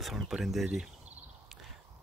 सोहने परिंदे जी।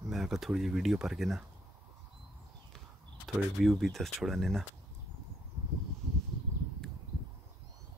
मैं आका थोड़ी जी वीडियो पर के ना, थोड़े व्यू भी दस छोड़ा ने ना।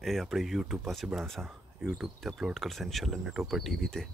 ये अपने यूट्यूब पास बना सा। यूट्यूब ते अपलोड कर सा नटोपर टीवी ते।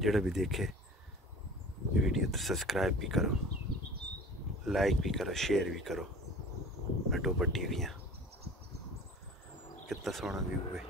जेड़ा भी देखे, वीडियो तो सब्सक्राइब भी करो लाइक भी करो शेयर भी करो। नटोपर टीवियाँ कितना सोहना व्यू है।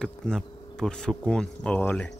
कितना पुरसकून माहौल है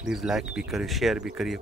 प्लीज़ लाइक भी करिए शेयर भी करिए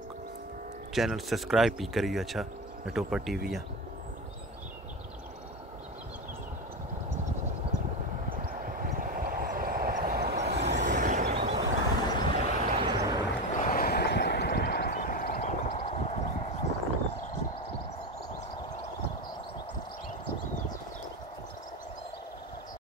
चैनल सब्सक्राइब भी करिए अच्छा नटोपा टीवी